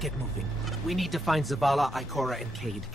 Get moving. We need to find Zavala, Ikora, and Cayde.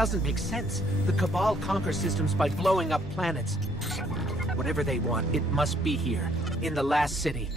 Doesn't make sense. The Cabal conquer systems by blowing up planets. Whatever they want, it must be here, in the last city.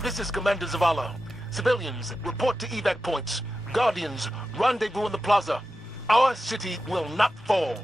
This is Commander Zavala. Civilians, report to evac points. Guardians, rendezvous in the plaza. Our city will not fall.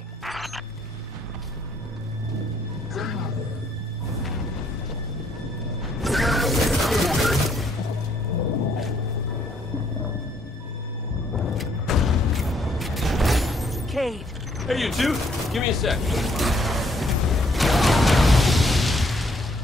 Cayde. Hey, you two. Give me a sec.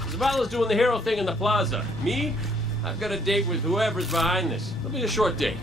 Zavala's doing the hero thing in the plaza. Me? I've got a date with whoever's behind this. It'll be a short date.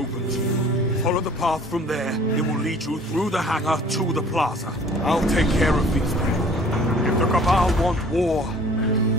Armory is open to you. Follow the path from there. It will lead you through the hangar to the plaza. I'll take care of these men. If the Cabal want war,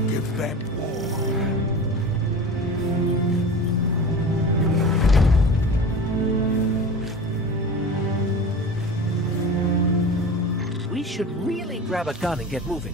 give them war. We should really grab a gun and get moving.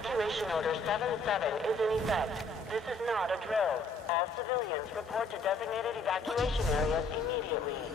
Evacuation Order 7-7 is in effect. This is not a drill. All civilians report to designated evacuation areas immediately.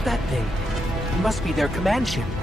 Of that thing. It must be their command ship.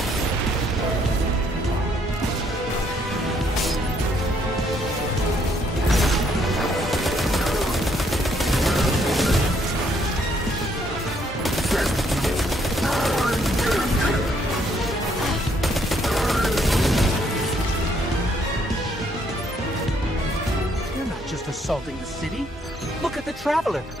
Traveler.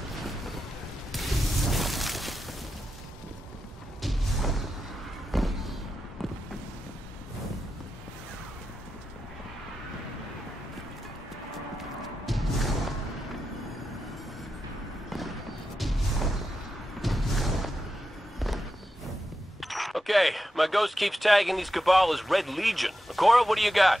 My ghost keeps tagging these Cabal as Red Legion. Makora, what do you got?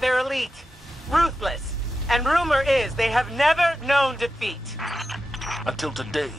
They're elite, ruthless, and rumor is they have never known defeat. Until today.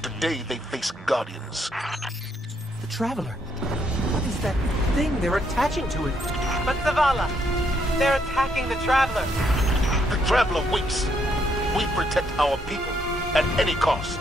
Today they face Guardians. The Traveler. What is that thing they're attaching to it? But Zavala, they're attacking the Traveler. The Traveler waits. We protect our people at any cost.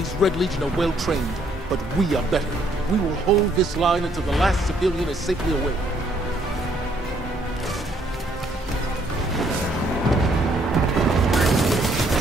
These Red Legion are well trained, but we are better. We will hold this line until the last civilian is safely away.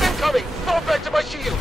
Incoming! Fall back to my shield!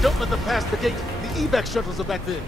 Don't let them pass the gate. The evac shuttles are back there.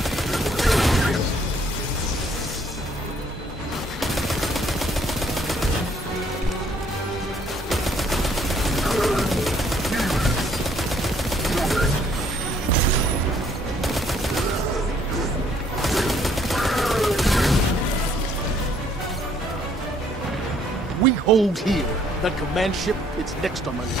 Hold here. That command ship, it's next on my list.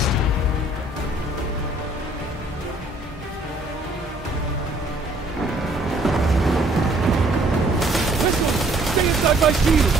Stay inside my shield!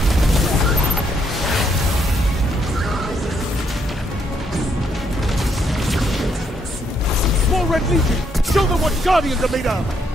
More Red Legion! Show them what Guardians are made of!